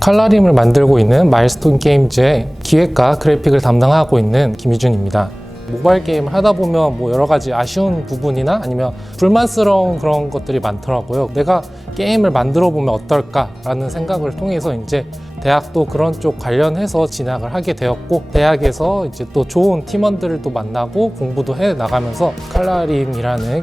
칼라림을 만들고 있는 마일스톤 게임즈의 기획과 그래픽을 담당하고 있는 김희준입니다. 모바일 게임을 하다 보면 뭐 여러 가지 아쉬운 부분이나 아니면 불만스러운 그런 것들이 많더라고요. 내가 게임을 만들어 보면 어떨까라는 생각을 통해서 이제 대학도 그런 쪽 관련해서 진학을 하게 되었고 대학에서 이제 또 좋은 팀원들을 또 만나고 공부도 해 나가면서 칼라림이라는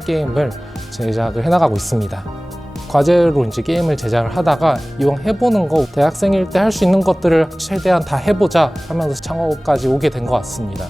게임을 제작을 해 나가고 있습니다. 과제로 이제 게임을 제작을 하다가 이왕 해보는 거 대학생일 때 할 수 있는 것들을 최대한 다 해보자 하면서 창업까지 오게 된 것 같습니다.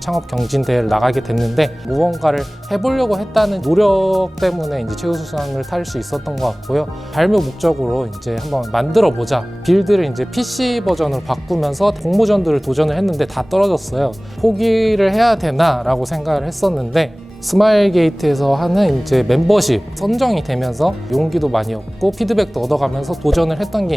창업 경진 대회를 나가게 됐는데 무언가를 해보려고 했다는 노력 때문에 이제 최우수상을 탈 수 있었던 것 같고요. 발표 목적으로 이제 한번 만들어 보자. 빌드를 이제 PC 버전으로 바꾸면서 공모전들을 도전을 했는데 다 떨어졌어요. 포기를 해야 되나라고 생각을 했었는데 스마일 게이트에서 하는 이제 멤버십 선정이 되면서 용기도 많이 얻고 피드백도 얻어가면서 도전을 했던 게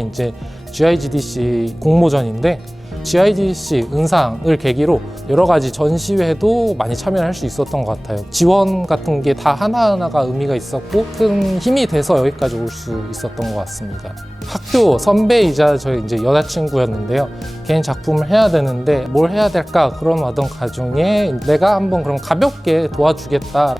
이제 GIGDC 공모전인데 GIGC 은상을 계기로 여러 가지 전시회도 많이 참여할 수 있었던 것 같아요. 지원 같은 게 다 하나하나가 의미가 있었고 큰 힘이 돼서 여기까지 올 수 있었던 것 같습니다. 학교 선배이자 저희 이제 여자친구였는데요. 개인 작품을 해야 되는데 뭘 해야 될까 그런 어떤 가중에 내가 한번 그럼 가볍게 도와주겠다.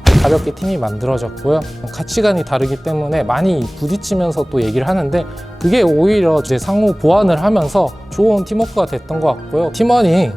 가볍게 팀이 만들어졌고요. 가치관이 다르기 때문에 많이 부딪히면서 또 얘기를 하는데 그게 오히려 이제 상호 보완을 하면서 좋은 팀워크가 됐던 것 같고요. 팀원이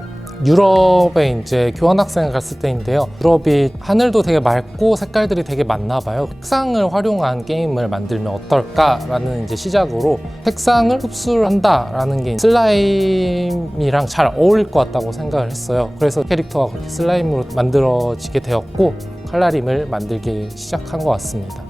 유럽에 이제 교환학생을 갔을 때인데요. 유럽이 하늘도 되게 맑고 색깔들이 되게 많나 봐요. 색상을 활용한 게임을 만들면 어떨까라는 이제 시작으로 색상을 흡수를 한다라는 게 슬라임이랑 잘 어울릴 것 같다고 생각을 했어요. 그래서 캐릭터가 그렇게 슬라임으로 만들어지게 되었고 칼라림을 만들기 시작한 것 같습니다.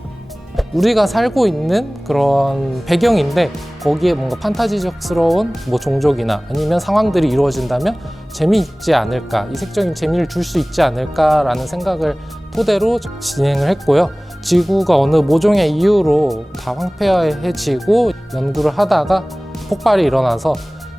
우리가 살고 있는 그런 배경인데 거기에 뭔가 판타지적스러운 뭐 종족이나 아니면 상황들이 이루어진다면 재미있지 않을까 이색적인 재미를 줄 수 있지 않을까라는 생각을 토대로 진행을 했고요. 지구가 어느 모종의 이유로 다 황폐해지고 연구를 하다가 폭발이 일어나서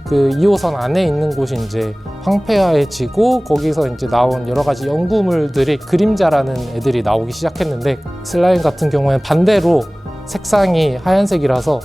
그 2호선 안에 있는 곳이 이제 황폐화해지고 거기서 이제 나온 여러 가지 연구물들이 그림자라는 애들이 나오기 시작했는데 슬라임 같은 경우에는 반대로 색상이 하얀색이라서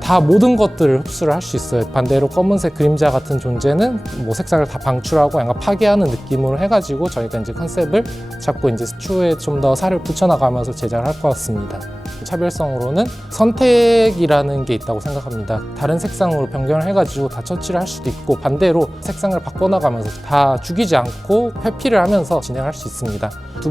다 모든 것들을 흡수를 할 수 있어요. 반대로 검은색 그림자 같은 존재는 뭐 색상을 다 방출하고 약간 파괴하는 느낌으로 해가지고 저희가 이제 컨셉을 잡고 이제 추후에 좀 더 살을 붙여나가면서 제작을 할 것 같습니다. 차별성으로는 선택이라는 게 있다고 생각합니다. 다른 색상으로 변경을 해가지고 다 처치를 할 수도 있고 반대로 색상을 바꿔나가면서 다 죽이지 않고 회피를 하면서 진행할 수 있습니다. 두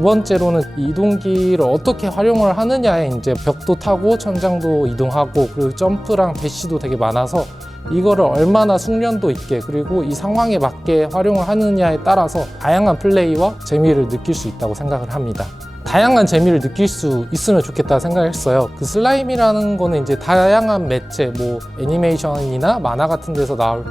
번째로는 이동기를 어떻게 활용을 하느냐에 이제 벽도 타고 천장도 이동하고 그리고 점프랑 대시도 되게 많아서 이거를 얼마나 숙련도 있게 그리고 이 상황에 맞게 활용을 하느냐에 따라서 다양한 플레이와 재미를 느낄 수 있다고 생각을 합니다. 다양한 재미를 느낄 수 있으면 좋겠다 생각했어요. 그 슬라임이라는 거는 이제 다양한 매체, 뭐 애니메이션이나 만화 같은 데서 나올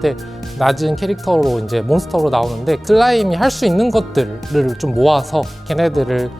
때 낮은 캐릭터로 이제 몬스터로 나오는데 슬라임이 할 수 있는 것들을 좀 모아서 걔네들을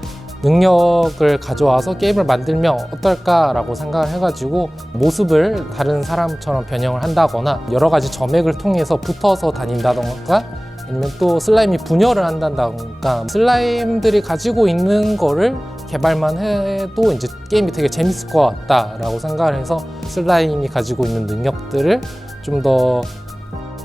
능력을 가져와서 게임을 만들면 어떨까라고 생각을 해가지고 모습을 다른 사람처럼 변형을 한다거나 여러 가지 점액을 통해서 붙어서 다닌다던가 아니면 또 슬라임이 분열을 한다던가 슬라임들이 가지고 있는 거를 개발만 해도 이제 게임이 되게 재밌을 것 같다라고 생각을 해서 슬라임이 가지고 있는 능력들을 좀 더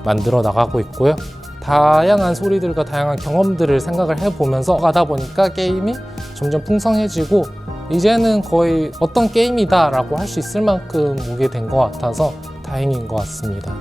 만들어 나가고 있고요. 다양한 소리들과 다양한 경험들을 생각을 해보면서 가다 보니까 게임이 점점 풍성해지고 이제는 거의 어떤 게임이다라고 할 수 있을 만큼 오게 된 것 같아서 다행인 것 같습니다.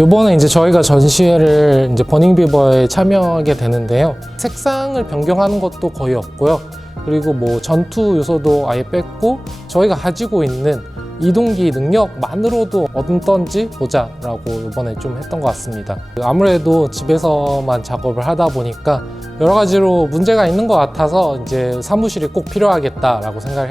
요번에 이제 저희가 전시회를 이제 버닝비버에 참여하게 되는데요. 색상을 변경하는 것도 거의 없고요. 그리고 뭐 전투 요소도 아예 뺐고 저희가 가지고 있는 이동기 능력만으로도 어떤지 보자라고 이번에 좀 했던 것 같습니다. 아무래도 집에서만 작업을 하다 보니까 여러 가지로 문제가 있는 것 같아서 이제 사무실이 꼭 필요하겠다라고 생각을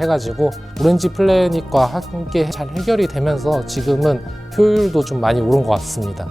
해가지고 오렌지 플래닛과 함께 잘 해결이 되면서 지금은 효율도 좀 많이 오른 것 같습니다.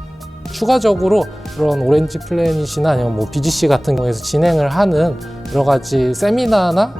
추가적으로 그런 오렌지 플래닛이나 아니면 뭐 BGC 같은 경우에서 진행을 하는 여러 가지 세미나나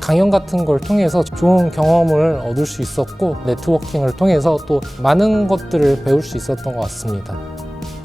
강연 같은 걸 통해서 좋은 경험을 얻을 수 있었고 네트워킹을 통해서 또 많은 것들을 배울 수 있었던 것 같습니다.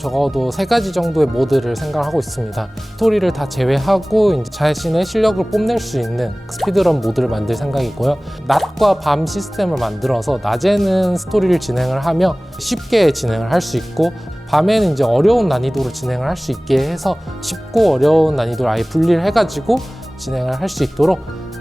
적어도 세 가지 정도의 모드를 생각하고 있습니다. 스토리를 다 제외하고 자신의 실력을 뽐낼 수 있는 스피드런 모드를 만들 생각이고요. 낮과 밤 시스템을 만들어서 낮에는 스토리를 진행을 하며 쉽게 진행을 할 수 있고 밤에는 이제 어려운 난이도로 진행을 할 수 있게 해서 쉽고 어려운 난이도를 아예 분리를 해가지고 진행을 할 수 있도록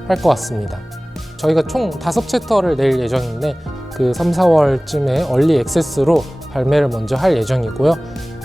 할 것 같습니다. 저희가 총 다섯 챕터를 낼 예정인데 그 3, 4월쯤에 얼리 액세스로 발매를 먼저 할 예정이고요.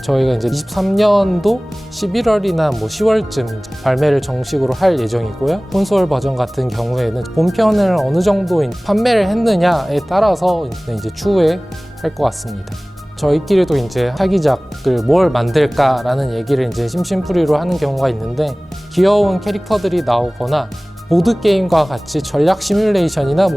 저희가 이제 23년도 11월이나 뭐 10월쯤 이제 발매를 정식으로 할 예정이고요. 콘솔 버전 같은 경우에는 본편을 어느 정도 판매를 했느냐에 따라서 이제 추후에 할 것 같습니다. 저희끼리도 이제 차기작을 뭘 만들까라는 얘기를 이제 심심풀이로 하는 경우가 있는데 귀여운 캐릭터들이 나오거나 보드 게임과 같이 전략 시뮬레이션이나 뭐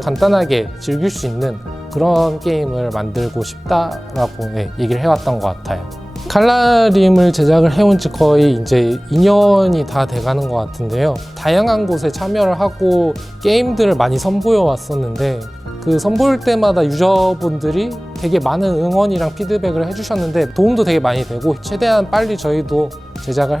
간단하게 즐길 수 있는 그런 게임을 만들고 싶다라고 네, 얘기를 해왔던 것 같아요. 칼라림을 제작을 해온 지 거의 이제 2년이 다 돼가는 것 같은데요. 다양한 곳에 참여를 하고 게임들을 많이 선보여 왔었는데 그 선보일 때마다 유저분들이 되게 많은 응원이랑 피드백을 해주셨는데 도움도 되게 많이 되고 최대한 빨리 저희도 제작을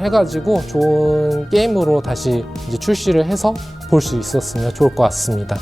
해가지고 좋은 게임으로 다시 이제 출시를 해서 볼 수 있었으면 좋을 것 같습니다.